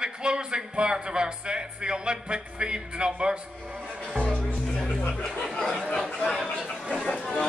for the closing part of our set. It's the Olympic themed numbers.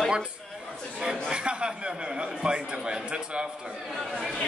What's. no, no, not the pint event, it's after.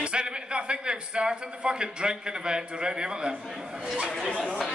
Is I think they've started the fucking drinking event already, haven't they?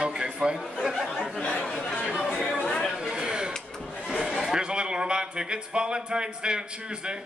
Okay, fine. Here's a little romantic. It's Valentine's Day on Tuesday.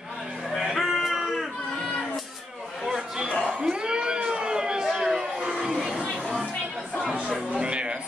Yes.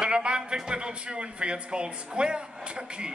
The romantic little tune for you, it's called Square Turkey.